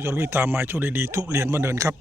ผู้ชมลุยตามมาโชคดีๆทุเรียนบ้านเดินครับ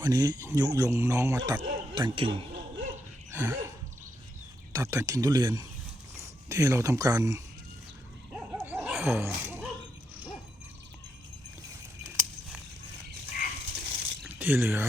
วันนี้ยุยงน้องมาตัดแต่งกิ่งนะฮะตัดแต่งกิ่งทุเรียน ที่เราทำการที่เหลือ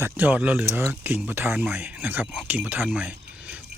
ตัดยอดแล้วเหลือกิ่งประธานใหม่นะครับเอากิ่งประธานใหม่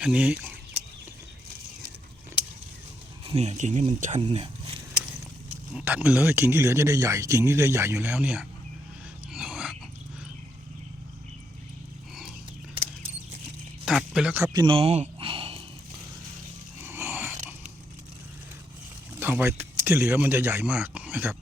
อันนี้เนี่ยกิ่งที่มันชันเนี่ย ตัดไปเลยกิ่งที่เหลือจะได้ใหญ่กิ่งที่ได้ใหญ่อยู่แล้วเนี่ยตัดไปแล้วครับพี่น้อง ต่อไปที่เหลือมันจะใหญ่มากนะครับ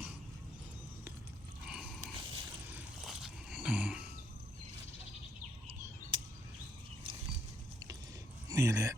นี่แหละ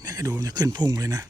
เนี่ยก็ดูมันจะขึ้นพุ่งเลยนะ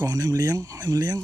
ก่อนให้มันเลี้ยงให้มันเลี้ยง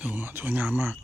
ดูสวยงามมาก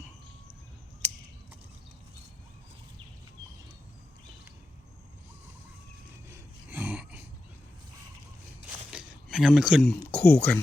ไม่งั้นมันขึ้นคู่กัน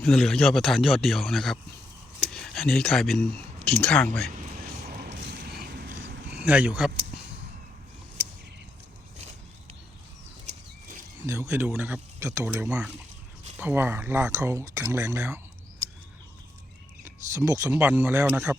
มันจะเหลือยอดประธานยอดเดียวนะครับ อันนี้กลายเป็นกิ่งข้างไป ได้อยู่ครับ เดี๋ยวไปดูนะครับ จะโตเร็วมาก เพราะว่ารากเขาแข็งแรงแล้ว สมบุกสมบันมาแล้วนะครับ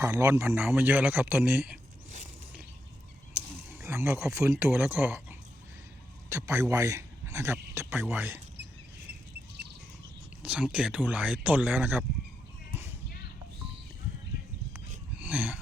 ผ่านร้อนผ่านหนาวมาเยอะแล้วครับตอนนี้ หลังก็เขาฟื้นตัวแล้วก็จะไปไวนะครับ จะไปไว สังเกตดูหลายต้นแล้วนะครับเนี่ย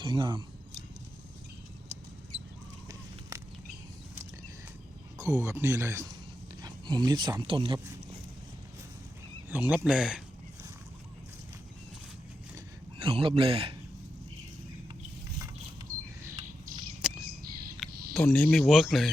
สวยงาม คู่กับนี่เลย มุมนี้สามต้นครับหลงรับแลหลงรับแลต้นนี้ไม่เวิร์กเลย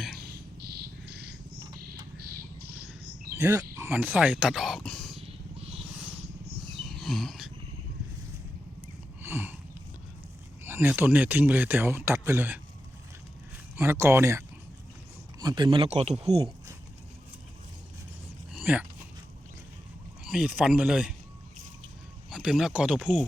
เนี่ยมันไส้ตัดออกเนี่ยต้นเนี่ยทิ้งไปเลยแถวตัดไปเลยมะละกอเนี่ย มันเป็นมะละกอตัวผู้เนี่ยมีดฟันไปเลย มันเป็นมะละกอตัวผู้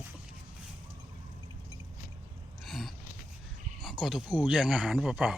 มะละกอตัวผู้แย่งอาหารเปล่า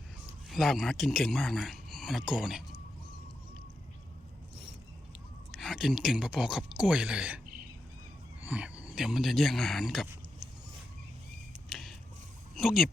ๆลากหากินเก่งมากนะมะละกอเนี่ยหากินเก่งพอๆกับกล้วยเลยเนี่ยเดี๋ยวมันจะแย่งอาหารกับ นกหยิบ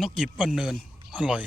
นกหยิบป้านเนิน อร่อย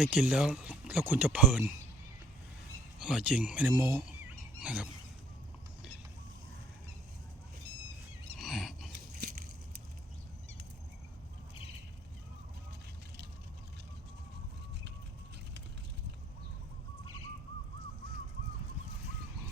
ได้กินแล้วแล้วคุณจะเพลินอร่อยจริงไม่ได้โม้นะครับ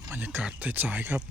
บรรยากาศสายๆครับ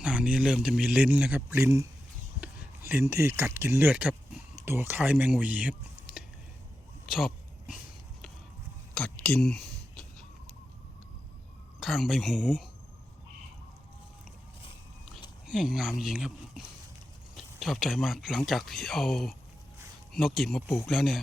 หน้านี้เริ่มจะมีลิ้นนะครับ ลิ้น ลิ้นที่กัดกินเลือดครับ ตัวคล้ายแมงวีครับ ชอบ กิน ข้างใบหูนี่งามจริงครับ ชอบใจมากหลังจากที่เอานกกิบมาปลูกแล้วเนี่ย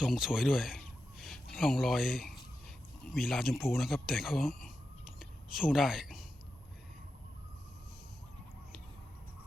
ทรงสวยด้วยร่องรอยมีลาชมพูนะครับ แต่เขาสู้ได้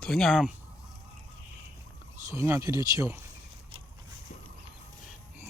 สวยงาม สวยงามทีเดียวเชียว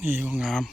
นี่ก็งาม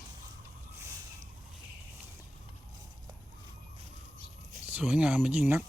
สวยงามมันยิ่งนัก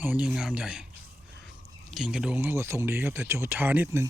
น้นยิ่งงามใหญ่กิ่งกระโดงเขาก็ทรงดีครับ แต่โจชานิดนึง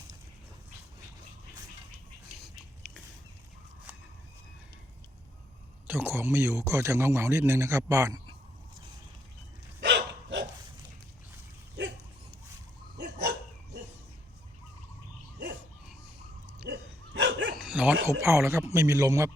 เจ้าของไม่อยู่ก็จะเงาเงานิดนึงนะครับ บ้าน ร้อนอบอ้าวแล้วครับ ไม่มีลมครับ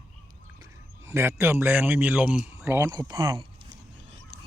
แดดเริ่มแรงไม่มีลมร้อนอบอ้าว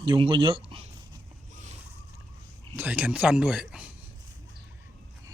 ยุงก็เยอะ ใส่แขนสั้นด้วย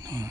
อ่า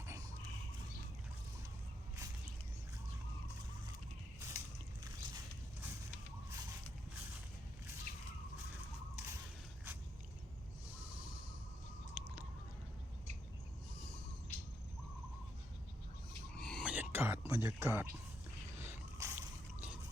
ากาศ บรรยากาศ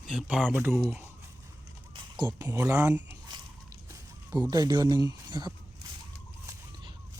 เดี๋ยวพามาดูกบหัวล้าน ปลูกได้เดือนหนึ่งนะครับ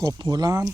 กบหัวล้าน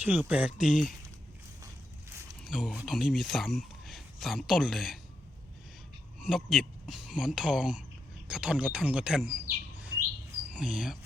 ชื่อแปลกดีโอ้ตรงนี้มีสามสามต้นเลย นกหยิบหมอนทอง กระท่อนกระท่อนกระแท่นนี่ครับ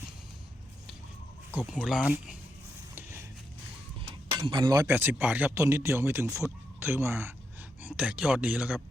กบหัวล้านหนึ่งพันร้อยแปดสิบบาทครับ ต้นนิดเดียวไม่ถึงฟุตซื้อมา แตกยอดดีแล้วครับ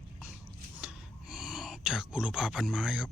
จากบุรุพาพันไม้ครับ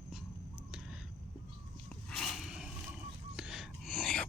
นี่ครับ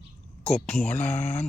กบหัวล้าน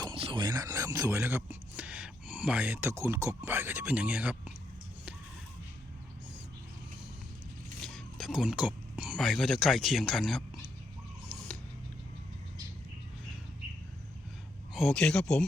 ส่งสวยแล้วเริ่มสวยแล้วครับ ใบตระกูลกบใบก็จะเป็นอย่างนี้ยครับ ตระกูลกบใบก็จะใกล้เคียงกันครับ โอเคครับผม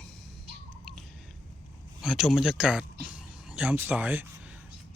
มาชมบรรยากาศยามสาย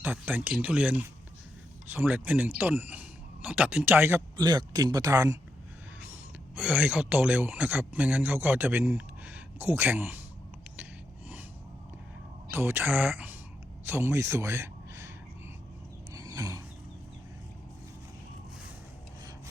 ตัดแต่งกิ่งทุเรียนสำเร็จไปหนึ่งต้น ต้องตัดสินใจครับเลือกกิ่งประธาน เพื่อให้เขาโตเร็วนะครับ ไม่งั้นเขาก็จะเป็นคู่แข่ง โตช้าทรงไม่สวย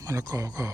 มะละกอก็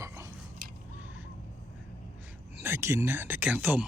ได้กินนะ ได้แกงส้ม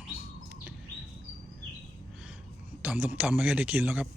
ตำต้มตำไม่ได้กินแล้วครับ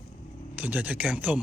ส่วนใหญ่จะแกงส้ม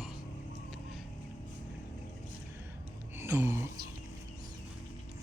ดู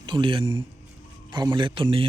ทุเรียนเพาะเมล็ดต้นนี้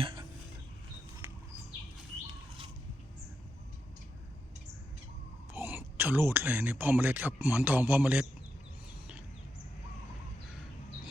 ผงชะลูดเลยนี่เพาะเมล็ดครับหมอนทองเพาะเมล็ด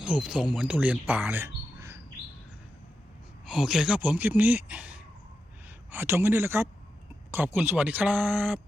รูปทรงเหมือนทุเรียนป่าเลย โอเคครับผมคลิปนี้เอาชมกันนี่แหละครับ ขอบคุณสวัสดีครับ